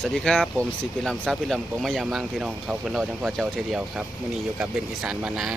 สวัสดีครับ ผมสิพิลัมซาพิลัมกงมายามังพี่น้องเขาคนเราจังพอเจ้าเทเดียวครับมือนี้อยู่กับเบนอีสานบานา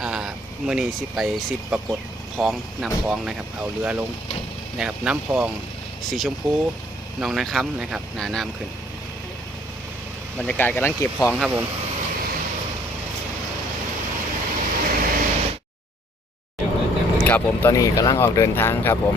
อ่ามือนี้สิไปสิปรากฏพองนำพองนะครับ เอาเรือลงนะครับน้ำพองสีชมพูหนองนาคำนะครับหนาน้ำขึ้น บรรยากาศกำลังเก็บพองครับผมครับผมตอนนี้กำลังออกเดินทางครับผม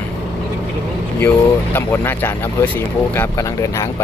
อยู่ตำบลหน้าจานอำเภอสีชมพูครับกำลังเดินทางไป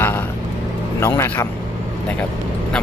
อ่าหน้องนาคำนะครับน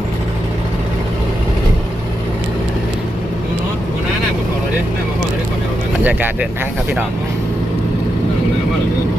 หัวน้อหัวน้าหน้ามาขอเราดิหน้ามาขอเราดิก่อนเอากันำบรรยากาศเดินทางครับพี่น้อง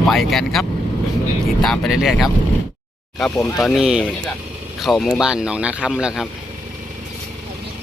ไปกันครับ ติดตามไปเรื่อยๆครับ ครับผมตอนนี้เข้าหมู่บ้านหนองนาคำแล้วครับ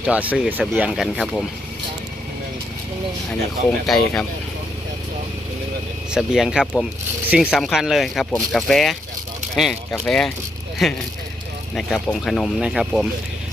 จอดซื้อเสบียงกันครับผม อันนี้โครงไก่ครับ เสบียงครับผมสิ่งสำคัญเลยครับผมกาแฟแหม่กาแฟนะครับผมขนมนะครับผม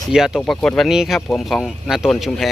เหยื่อตกปรากฏวันนี้ครับผมของนาตนชุมแพ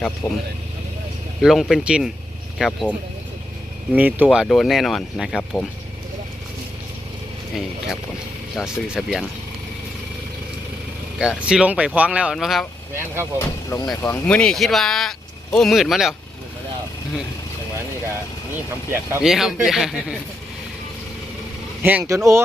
ครับผมลงเป็นจินครับผมมีตัวโดนแน่นอนนะครับผมนี่ครับผมจะซื้อเสบียงก็สิลงไปพร้องแล้วเห็นไหมครับแมนครับผมลงไปพร้อง มื้อนี้คิดว่า โอ้มืดมาแล้วมาแล้ว จังหวะนี้ก็นี่ทำเปียกครับมีครับมีครับแห้งจนโอ้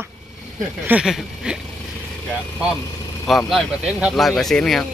ก็พร้อมพร้อมร้อยเปอร์เซ็นต์ครับร้อยเปอร์เซ็นต์ครับ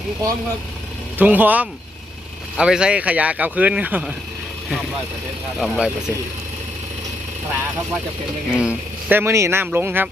ถุงพร้อมครับถุงพร้อม เอาไปใส่ขยะกลับคืนครับร้อยเปอร์เซ็นต์ครับร้อม100%ปลาครับว่าจะเป็นยังไงแต่มื้อนี้น้ำลงครับ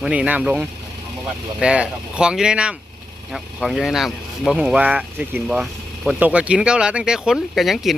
มื้อนี้น้ำลงเอามาวัดดวงแต่ครับผมของอยู่ในน้ำครับของอยู่ในน้ำบ่ฮู้ว่าสิกินบ่ฝนตกก็กินเก่าละตั้งแต่ค้นก็ยังกิน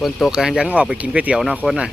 ฝนตกก็ยังออกไปกินก๋วยเตี๋ยวเนาะคนน่ะ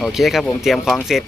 โอเคครับผมเตรียมของเสร็จ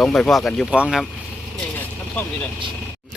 ลงไปพ่อกันอยู่พ้องครับนี่ไงน้ำท่อมนี่เลย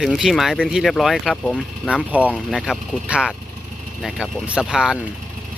ถึงที่หมายเป็นที่เรียบร้อยครับ ผมน้ำพองนะครับขุดธาตุนะครับ ผมสะพาน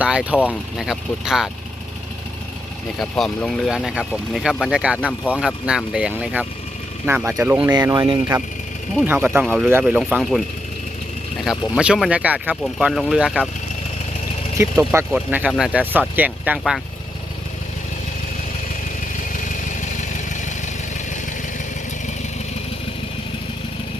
ทรายทองนะครับขุดธาตุนี่ครับพร้อมลงเรือนะครับ ผมนี่ครับบรรยากาศน้ำพองครับน้ำแดงเลยครับน้ำอาจจะลงแน่หน่อยนึงครับพุ่นเขาก็ต้องเอาเรือไปลงฟังพุ่นนะครับ ผมมาชมบรรยากาศครับ ผมก่อนลงเรือครับ ทริปตกปรากฏนะครับ น่าจะสอดแจ้งจ้างปัง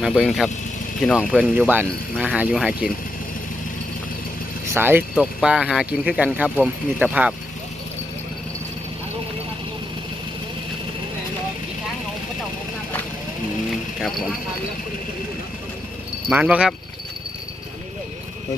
มาเบิ่งครับ พี่น้องเพื่อนอยู่บ้านมาหาอยู่หากิน สายตกปลาหากินคือกันครับ ผมมีตรภาพอืมครับผมมานบ่ครับ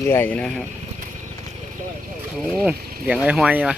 เรื่อยๆนะครับ โอ้เลี้ยงไอ้หอยวะ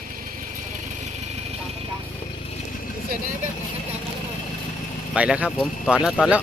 ไปแล้วครับผมตอนแล้วตอนแล้ว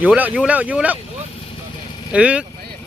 อยู่แล้วอยู่แล้วอยู่แล้วอึก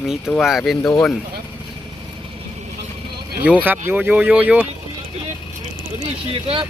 มีตัวเป็นโดนอยู่ครับอยู่อยู่อยู่อยู่ตัวนี้ฉีกครับ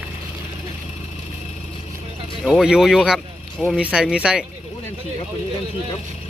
โอ้อยู่อยู่ครับ โอ้มีไส้มีไส้โอ้เล่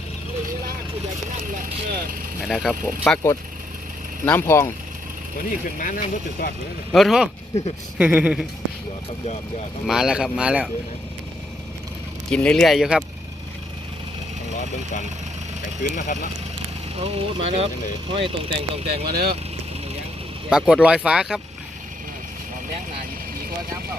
นฉีกครับตัวนี้เล่นฉีกครับมาแล้วครับผมปรากฏน้ำพองตัวนี้ขึ้นมาน้ำรถติดซอกอยู่นั่นน่ะโอ้โหยอมครับยอมยอมมาแล้วครับมาแล้วกินเรื่อยๆอยู่ครับ ต้องรอเบื้องก่อนกลางคืนนะครับเนาะโอ้มาแล้วครับห้อยตรงแต่งตรงแต่งมาแล้วปรากฏลอยฟ้าครับ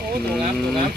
โอ้ตัวรับตัวรับ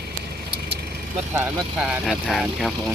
มาฐานมาฐาน อาทานครับผม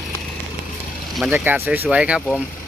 บรรยากาศสวยๆครับผมไป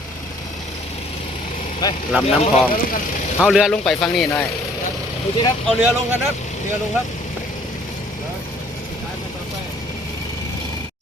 ลำน้ำพองเอาเรือลงไปฟังนี่หน่อยดูสิครับ เอาเรือลงกันครับ เรือลงครับ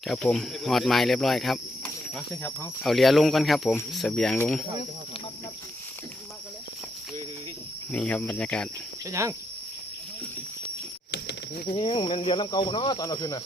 ครับผมหอดไม้เรียบร้อยครับมาสิครับเขาเอาเรือลงก่อนครับผม เสบียงลง นี่ครับบรรยากาศใช่ยังนี่มันเรือลำเก่าเนาะตอนเราขึ้นน่ะ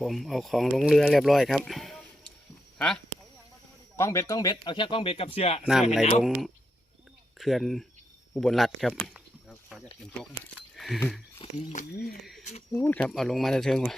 ผมเอาของลงเรือเรียบร้อยครับฮะกล้องเบ็ดกล้องเบ็ดเอาแค่กล้องเบ็ดกับเสือน้ำไหลลงเขื่อนอุบลรัฐครับขอจะเห็นครับ เอาลงมาเถองว่า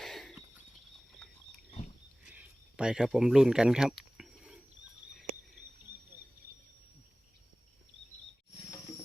ไปครับผมรุ่นกันครับ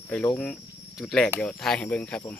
ไปลงจุดแรกเดี๋ยวทายให้เบิ้งครับผม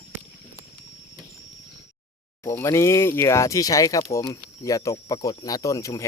ผมวันนี้เหยื่อที่ใช้ครับผมเหยื่อตกปรากฏนาต้นชุมแพ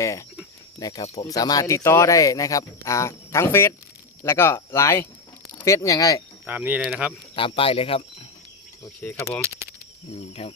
นะครับผมสามารถติดต่อได้นะครับอ่าทั้งเฟซแล้วก็ไลน์เฟซยังไงตามนี้เลยนะครับ ตามป้ายเลยครับ โอเคครับผมอืมครับ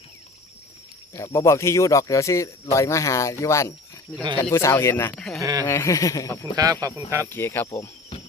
แต่บบอกที่อยูดอกเดี๋ยวสิลอยมาหาอยู่บ้านกันผู้สาวเห็นนะขอบคุณครับขอบคุณครับโอเคครับผม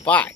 ป้าย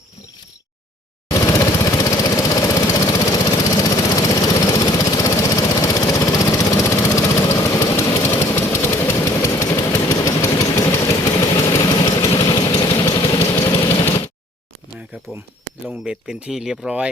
มาครับผม ลงเบ็ดเป็นที่เรียบร้อย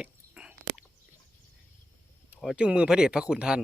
ขอจุงมือพระเดชพระคุณท่าน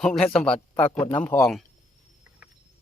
พบและสมบัติปรากฏน้ำพอง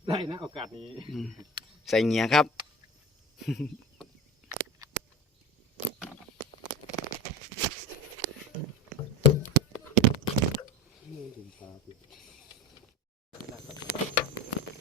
ได้นะโอกาสนี้อืมใส่เงียครับ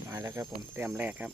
มาแล้วครับผมเต็มแรกครับ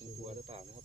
ตัวหรือเปล่านะครับ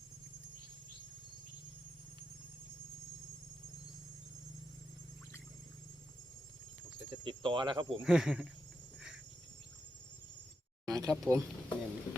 จะติดต่อแล้วครับผมมาครับผม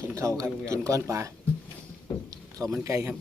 กินข้าวครับ กินก้อนปลาข้าวมันไก่ครับ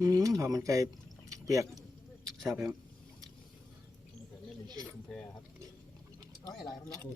อืมข้าวมันไก่เปียกทราบครับ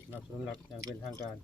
สนับสนุนหลักอย่างเป็นทางการ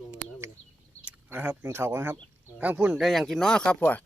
ลงแล้วนะนะครับกินข้าวกันครับข้างพุ่นได้อย่างกินน้อครับพ่อ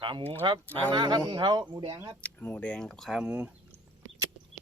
ขาหมูครับมาขาหมูมาครับคุณเขาหมูแดงครับ หมูแดงกับขาหมู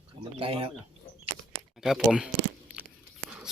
ข้าวมันไก่ครับ ครับผม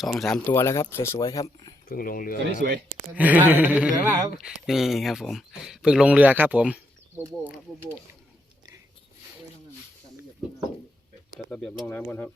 สองสามตัวแล้วครับ สวยๆครับ เพิ่งลงเรือตัวนี้สวยสสวยมากครับนี่ครับผมเพิ่งลงเรือครับผมโบโบครับโบโบเอาไว้ทำงานจัดระเบียบทำงานจัดระเบียบลงน้ำก่อนครับ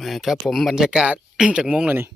มาครับผมบรรยากาศ จากโมงแล้วนี่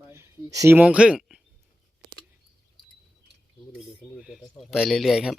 บายสี่สี่โมงครึ่ง ไปเรื่อยๆครับ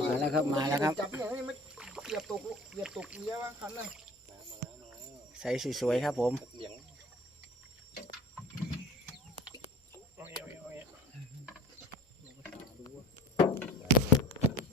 มาแล้วครับมาแล้วครับจับอย่างนี้มันเหยียบตกลูกเหยียบตกเยอะมากคันเลยใส่สวยๆครับผมเหลียง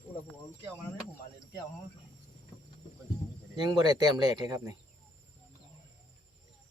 อุณหภูมิเอาลูกแก้วมาแล้วให้ผมมาเลยลูกแก้วห้องยังบ่ได้เต็มแรกเลยครับนี่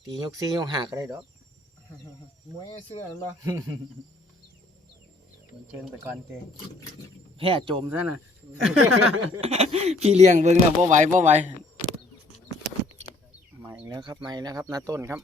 ตียกซียกหาก็ได้ดอกมวยเสื้อนั่นปะมันเชิงไปก่อนเจ แห่โจมซะนะ พี่เลี้ยงเบิ่งนะบ่ไหวบ่ไหวมาอีกแล้วครับมาอีกแล้วครับนาต้นครับ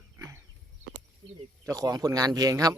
เจ้าของผลงานเพลงครับ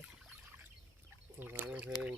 เพลง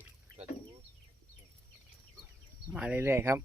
มาเรื่อยๆครับ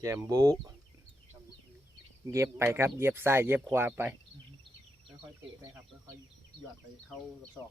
แจมบูเย็บไปครับ เย็บซ้ายเย็บขวาไปค่อยๆเตะไปครับค่อยๆหยอดไปเข้ากระสอบ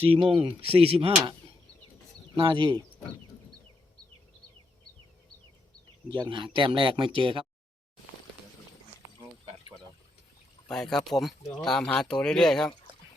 สี่โมงสี่สิบห้านาทียังหาแต้มแรกไม่เจอครับกัดกดเอาไปครับผม เดี๋ยวตามหาตัวเรื่อยๆครับ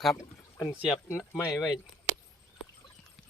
ครับมันเสียบไม่ไว้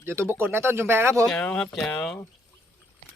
เดี๋ยวตัวปรากฏนะต้นชุมแพครับผมเจ้าครับเจ้า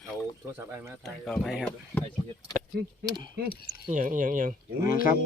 เอาโทรศัพท์ไอ้มาถ่ายต่อไปครับไอ้ชีวิต อีหยังอีหยังอีหยังมาครับ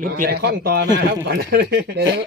ลืมเปลี่ยนข้องต่อมาครับก่อนเดี๋ยว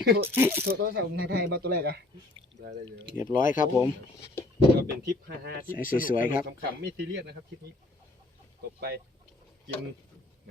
โทรโทรศัพท์ผมไทยๆมาตัวแรกอะได้ได้เยอะเรียบร้อยครับผม ก็เป็นทริปฮ่าๆทริปใส่สวยๆครับ ขำๆไม่ซีเรียสนะครับทริปนี้ตกไปกิน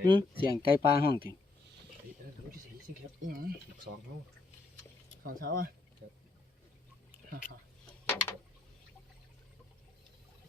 อืมเสียงไก่ปลาห้องติงเฮ้ยเออทำไมจะใส่ซิงครับอืมสองเขาสองเช้าอะฮ่าฮ่า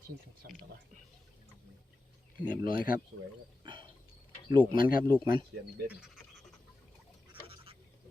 ที่สองสามตัว เรียบร้อยครับ สวยลูกมันครับ ลูกมันเทียนเบน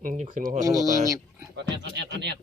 อืมขึ้นมาพอท้องปลาออนแอดออนแอดออนแอด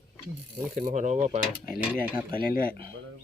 นี่ขึ้นมาพอท้องปลาไปเรื่อยๆครับไปเรื่อย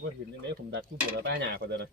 ว่าเห็นยังไงผมดัดผู้ผัวแล้วต้าหยาคนเดียวเลย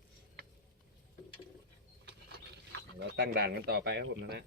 เราตั้งด่านกันต่อไปครับผมนะนะ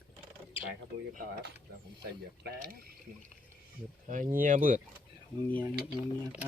ไปครับดูกันต่อครับเดี๋ยวผมใส่เหยือกแป๊บเงียเบิดๆเงียครับเงียไป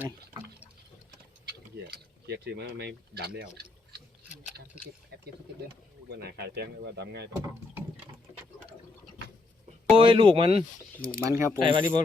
เหยือกเกียร์ถือมาไม่ดำแล้ว การสเก็ตแอบเก็บสเก็ตเดินว่าหนาขายแพงเลยว่าดำง่ายโอ้ยลูกมันลูกมันครับผมไอ้มาดิบ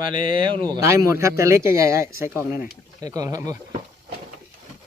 มาแล้วลูกได้หมดครับจะเล็กจะใหญ่ไอ้ใส่กล่องนั่นน่ะไอ้กล่องครับ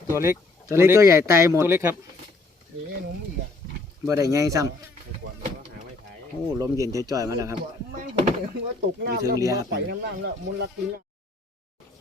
ตัวเล็กตัวเล็กตัวใหญ่ตายหมดตัวเล็กครับเอ๊ะหนุ่มอีกอะบ่ได้ใหญ่ซ้หาไม่ขายำโอ้ลมเย็นจ่อยๆมาแล้วครับแม่งผมเห็นว่าตกน้ำมีถึงเลี้ยครับใส่น้ำน้ำแล้วมุนลักกินแล้ว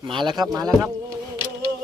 มาแล้วครับมาแล้วครับ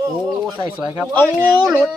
โอ้ใส่สวยครับ โอ้หลุด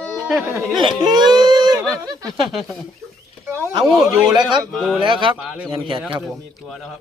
เอาอยู่แล้วครับ อยู่แล้วครับเย็นแขกครับผมมีตัวแล้วครับ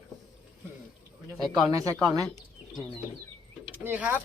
ใส่กล่องนะใส่กล่องนะนี่ครับ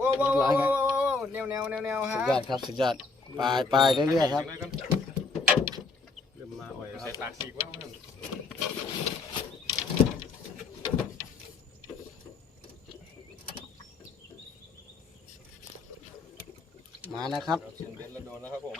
ว้าวว้าวว้าวว้าวแนวแนวแนวแนวฮะสุดยอดครับสุดยอดไปไปเรื่อยๆครับเริ่มมาอ่อยใส่ปากสีกว่า มาแล้วครับเราเด่นแล้วโดนแล้วครับผม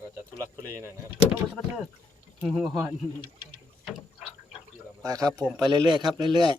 ก็จะทุลักทุเลหน่อยนะครับที่เราไปครับผมไปเรื่อยๆครับเรื่อย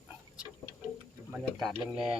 ๆบรรยากาศแรง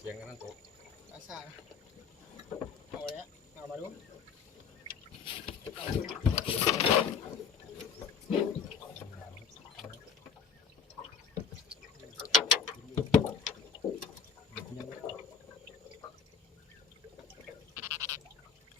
เสียงกันทั้งโต๊ะ อาซาเอาเลยเอามาดู ๆ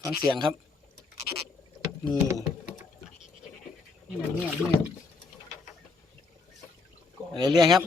ฟังเสียงครับ นี่เงียบเงียบเงียบไปเรื่อยๆครับ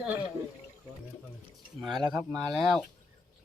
มาแล้วครับมาแล้ว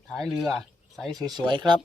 ท้ายเรือใสสวยๆครับ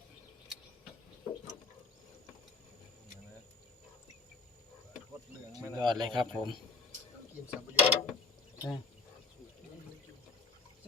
ยอดเลยครับผม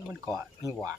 มันเกาะนี่หว่า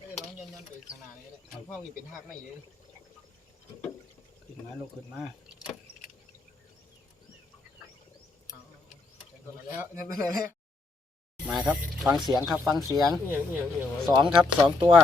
เอ้ยน้องยันยันไปขนาดนี้เลยทางพ่อนี่เป็นหักไม่เลย มา ลูกขึ้นมาเอาเอาเอาเป็นตัวแล้วตัวไหนแล้ว มาครับ ฟังเสียงครับ ฟังเสียงเอียงเอียงเอียงสองครับสองตัว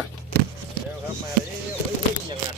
แล้วครับ มาแล้วโอ้ยโอ้ยอย่างนั้น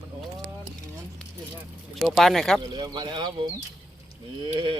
มันอ่อนอย่างนั้นเยี่ยมมากโชว์ปลาหน่อยครับ มาแล้วครับผมนี่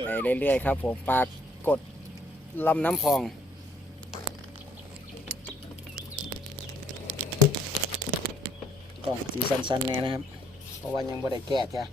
ไปเรื่อยๆครับ ผมปลากดลำน้ำพอง กล่องสีสันๆแน่นะครับ เพราะว่ายังไม่ได้แก้จ้ะ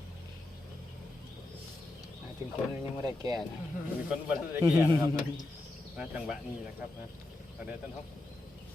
หมายถึงคนยังไม่ได้แก้นะมีคนวันได้แก่นะครับมาจังหวะนี้นะครับนะตอนนี้ต้นฮอก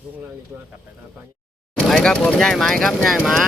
ลุงเลยดีกว่ากลับไปหน้าฟังไปครับผมย้ายไม้ครับย้ายไม้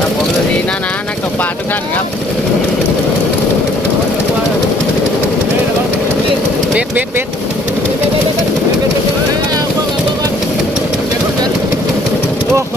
ครับผมสวัสดีนะนะนักตกปลาทุกท่านครับเบ็ดเบ็ดเบ็ด โอ้โห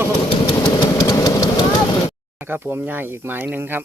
ครับผ มย่ายอีกหมายหนึ่งครับ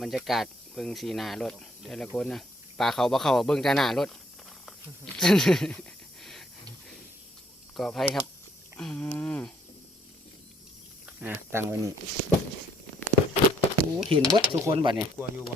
บรรยากาศเบิ่งสีหน้ารถแต่ละคนนะปลาเขาบ่เขาเบิ่งแต่หน้ารถก่อไผ่ครับอืมอะตั้งไว้นี่โอ้เห็นเบิดทุกคนบัดเนี่ยกลัวอยู่บ่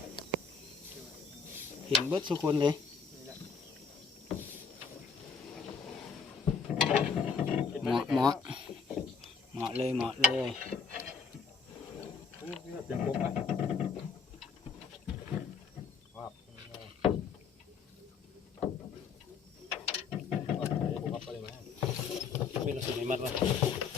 เห็นเบิดทุกคนเลยเหมาะเหมาะเหมาะเลยเหมาะเลย เป็นพวกอะครับเป็นสุนิมัดวะ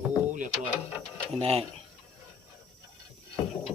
โอ้เรียบร้อย ไม่ได้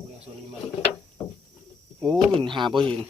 เรียบสุนิมัด โอ้เป็นหาบ่เห็น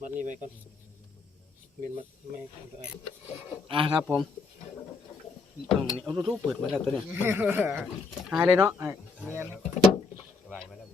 มัดนี่ไว้ก่อนเมียนมัดไม่ก็อะครับผมตรงนี้เอาตู้เปิดมาแล้วตัวเนี้ยหายเลยเนาะไอ้เนียนลายมาแล้ว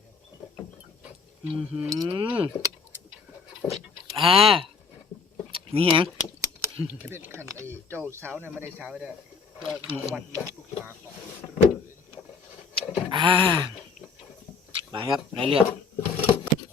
อือหืออ่ามีแหงกระเด็นขันไอ้เจ้าสาวเนี่ยไม่ได้สาวเลยเพื่อวัดมาปลุกปากของอ่า ไปครับไรเลือด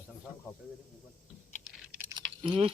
ทั้งสองเขาไปไว้ด้วยกันอื้อ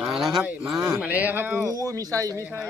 มาแล้วครับ มา มาแล้วครับโอ้ยมีไส้มีไส้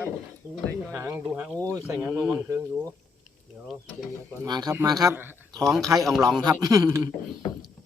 หางดูหางโอ้ยใส่งานระวังเครื่องอยู่เดี๋ยวเดี๋ยวก่อนมาครับมาครับ ท้องไข่อ่องหลองครับ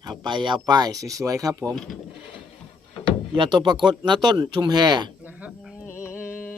เอาไปเอาไปสวยๆครับ ผม อย่าตกปรากฏนะต้นชุมแพนะฮะ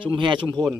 ชุมแพชุมพล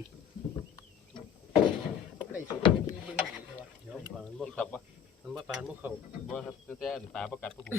ได้สุดที่เบิ่งดีเถอะวะเดี๋ยวปลามันบ่ขับวะมันบ่ปลาบ่เข้าบ่ครับแต่ปลาประกัดพวกผม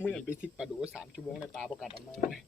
เมื่อไปทิศปลาดูสามชั่วโมงในปลาประกาศออกมาเลย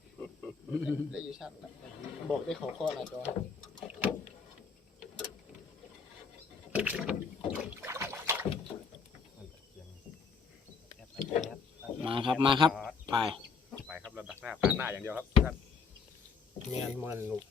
ได้อยู่ชั้นนะบอกได้เขาข้ออะไรตัวมาครับมาครับ ไปไปครับเราดักหน้าปาดหน้าอย่างเดียวครับท่านเมียนมันลูก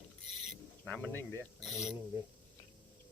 น้ำมันนิ่งดิมันนิ่งเด้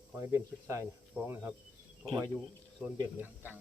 คอยเบ็นชิดซ้ายนะฟ้องนะครับเพราะว่าอยู่ โซนเบ็ดเนี่ยกลาง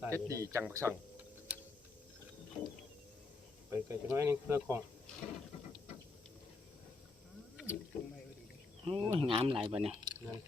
ซ้ายเจ็ดดีจังบักสั่งไปไกลจังน้อยนึงเพื่อของจุ่มให้พอดีเลยโอ้ยงามหลายปะเนี่ยนั่น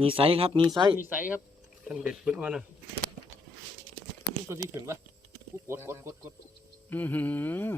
มีไซส์ครับ มีไซส์มีไซครับท่านเบ็ดเพิ่นว่านะนี่ตัวที่ขึ้นปะกูกดกดกดกดอือหือ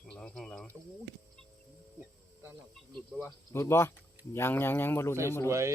ข้างหลังข้างหลังโอ้ยตาหลับหลุดไปวะหลุดบ่ยังยังยังบ่หลุดใส่ยังบ่สหลุวดย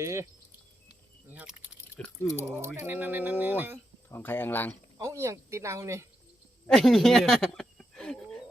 นี่ครับอือโอ้ยนั่นนั่นนั่นนั่นนั่นท้องไข่อ่องหลังเอาเอียงติดหน้าผมนี่เอ้ยเนี่ย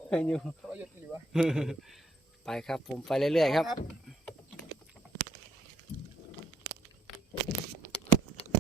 โอ้อยู่เขาหยุดดีวะไปครับผมไปเรื่อยๆครับ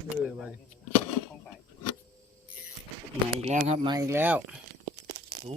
เออมาดิของไปมาอีกแล้วครับมาอีกแล้วโอ้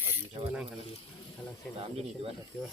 เอาดีเดี๋ใช่ยวไหมนั่งกันดีกำลังเส้นน้ำอยู่นี่ดีวะเดี๋ยว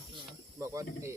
บอกว่าเอ๊ะ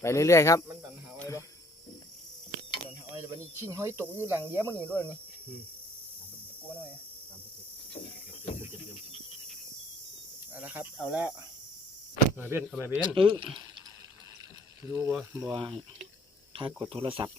ไปเรื่อยๆครับมันดันหาไว้ปะ ดันหาไว้แต่วันนี้ชิงห้อยตกอยู่หลังเยอะมันนี่ด้วยนี่กลัวหน่อยเอาละครับ เอาแล้วมาเบ็ดเอาไปเบ็ดเออดูบ่บ่ให้ถ้ากดโทรศัพท์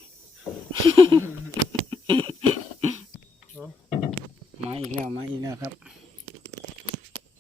มาอีกแล้วมาอีกแล้วครับ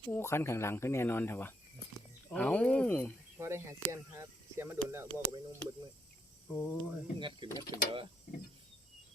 โอ้คันข้างหลังคือแน่นอนเถอะวะเอ้าพอได้หาเซียนครับเซียนมาโดนแล้วบอกกับไปนุ่มเบิดมือโอ้ยงัดขึ้นงัดขึ้นแล้วอะ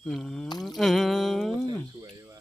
อืมอืมสวยว่ะ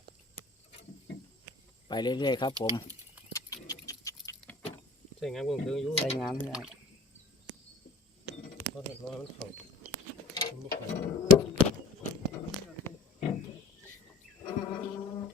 ไปเรื่อยๆครับ ผมใส่งานวงเครื่องอยู่ใส่งามเลยเพราะเห็นว่ามันเข้ามันบ่เข้า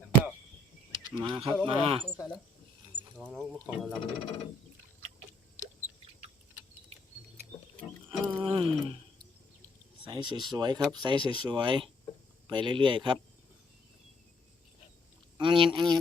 อันเต้ามาครับเอลงมาลงใส่แล้วน้องน้องมันของเราลำดิ อืมใส่สวยๆครับใส่สวยๆไปเรื่อยๆครับอันนี้อันนี้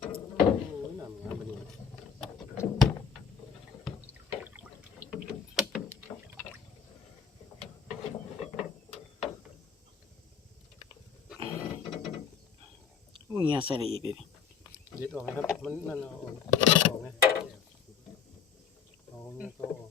โอ้ยน้ำงามปานนี้ อุ้ย เงี้ยใส่ได้อีกดิเด็ดออกไหมครับ มันนั่นเอาออกออกไหมเอาเนี่ยก็ออก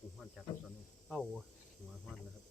หูห้อนจับตอนนี้เอ้าหัวห้อนนะครับ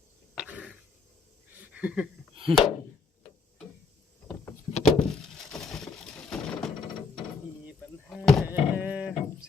มีปัญหา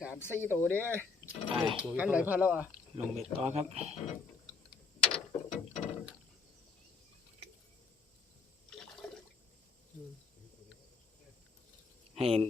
สามสี่ตัวเด้ไปพันไหนพันแล้วอะ ลงเบ็ดต่อครับ ให้เห็น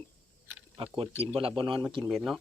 ปรากฏกินบ่หลับบ่นอนมากินเบ็ดเนาะ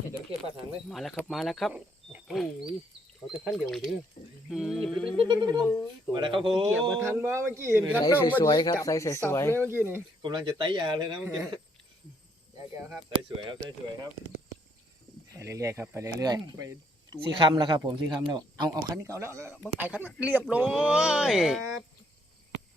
เห็นจระเข้ปลาถังเลยมาแล้วครับมาแล้วครับ โอ้ยเขาจะขั้นเดียวเลยดิอืมมาแล้วครับผเกียบมมาทันว่าเมื่อกี้เห็นกันใส่สวยๆครับใส่สวยๆๆเมื่อกี้นี่กำลังจะไต่ยาเลยนะเมื่อกี้ยาแก้วครับใส่สวยครับใส่สวยครับไปเรื่อยๆครับไปเรื่อยไปดูๆสี่คำแล้วครับผมสี่คำแล้วเอาเอาคันนี้เอาแล้วเอาแล้วเบิ่งไปคันนั้นเรียบร้อยครับ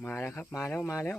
มาแล้วครับ มาแล้วมาแล้ว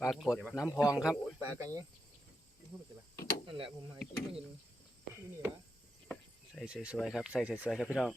ปรากฏน้ำพองครับโอ้ยปลากันยังนั่นแหละผมหาคิดไม่เห็นนี่นี่วะใส่สวยๆครับ ใส่สวยๆครับพี่น้อง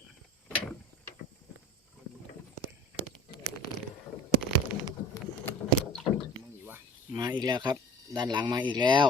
มึงอีวะมาอีกแล้วครับ ด้านหลังมาอีกแล้ว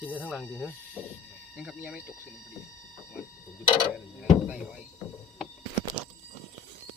กินได้ทั้งหลังจริงเหรอยังครับยังไม่ตกสนิทพอดีผมจะแพ้เลยนะใส่ไว้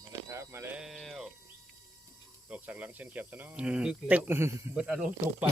มาแล้วครับมาแล้ว ตกสักหลังเช่นเขียบซะเนาะอืมตึกเบิดอารมณ์ตกปลา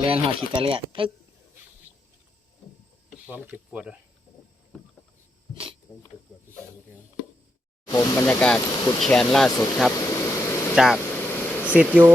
เรียนหอดขีตะเลียดตึกความเจ็บปวดอะผมบรรยากาศขุดแคนล่าสุดครับ จากสิทธิ์อยู่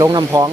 ลงน้ำพอง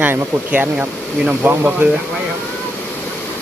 ง่ายมาขุดแคนครับ อยู่น้ำพองบ่คือ ไว้ครับ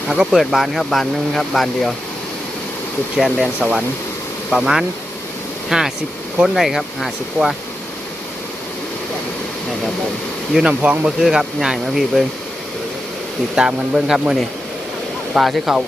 แล้วก็เปิดบานครับบานหนึงครับบานเดียวขุดแคนแดนสวรรค์ประมาณห้าสิบ คนได้ครับห้าสิบกว่านะครับผมอยู่น้ำพองบ่คือครับง่ายมาพี่เบิงติดตามกันเบิ้งครับมื่อนี้ปลาที่เขา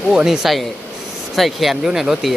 โอ้อันนี้ใส่ใส่แคนอยู่ในโรตี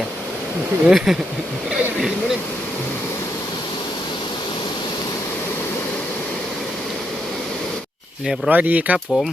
เรียบร้อยดีครับผม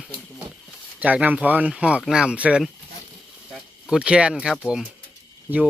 จากน้ำพรหอกน้ำเซินกุดแคนครับผมอยู่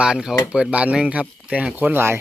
บานเขาเปิดบานหนึงครับ แต่หากคนหลาย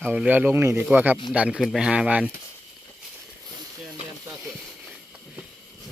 เอาเรือลงนี่ดีกว่าครับ ดันขึ้นไปหาบาน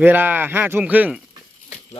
เวลาห้าทุ่มครึ่ง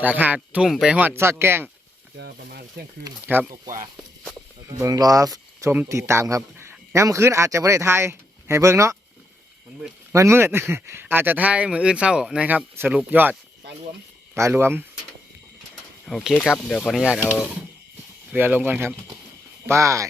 จากห้าทุ่มไปหอดซอดแกล้งจะประมาณเที่ยงคืนครับกว่าเบิ่งรอชมติดตามครับยามมื้อคืนอาจจะไม่ได้ทายให้เบิ่งเนาะมันมืดมันมืด อาจจะทายมืออื่นเศร้านะครับ สรุปยอดปลารวมปลารวม โอเคครับ เดี๋ยวขออนุญาตเอา เรือลงก่อนครับป้าย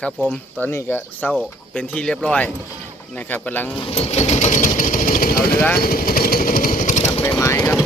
ครับผมตอนนี้ก็เศร้าเป็นที่เรียบร้อยนะครับกำลัง เอาเรือกลับไปไม้ครับ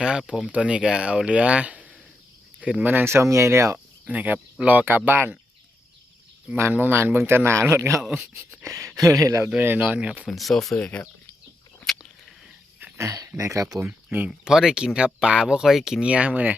ครับผมตอนนี้ก็เอาเรือ ขึ้นมานั่งเศร้าเมียแล้วนะครับ รอกลับบ้านมันประมาณเบิ่งตหนารถเขาเลยเราด้วยนอนครับฝนโซเฟอร์ครับนะครับผมนี่พอได้กินครับปลาบ่ค่อยกินเงี้ยมื้อนี่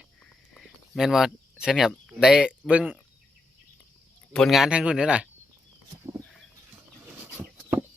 แม่นว่าฉันครับได้เบิ่ง ผลงานทั้งทุนนี่ล่ะ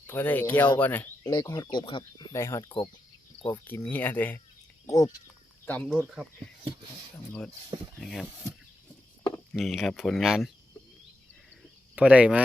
พอได้เกี่ยวบ่เนี่ยในคอดกบครับได้ฮอดกบ กบกินเงี้ยเด้กบตำรถครับตำรวจนะครับ นี่ครับผลงาน พอได้มา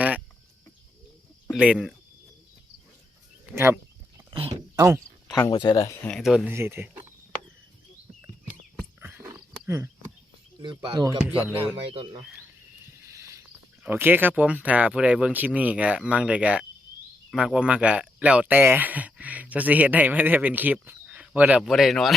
เล่น ครับ เอ้าทางว่าจะได้ไอ้ต้นนี่สิเถอะลือปลาโอ้ยกับเวียดสั่นเลยนามไม่ต้นเนาะ โอเคครับผม ถ้าผู้ใดเบิ่งคลิปนี้ก็มังได้ก็มากว่ามากก็แล้วแต่จะสิเฮ็ดได้ไม่ได้เป็นคลิปว่าแบบบ่ได้นอน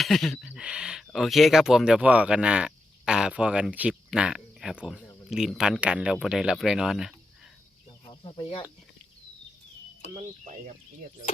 โอเคครับผมเดี๋ยวพ่อกันนะอ่าพ่อกันคลิปหน้าครับ ผมลินพันกันแล้วบ่ได้หลับได้นอนนะ เดี๋ยวเขาพาไปง่ายมันไปกับเลียดเลย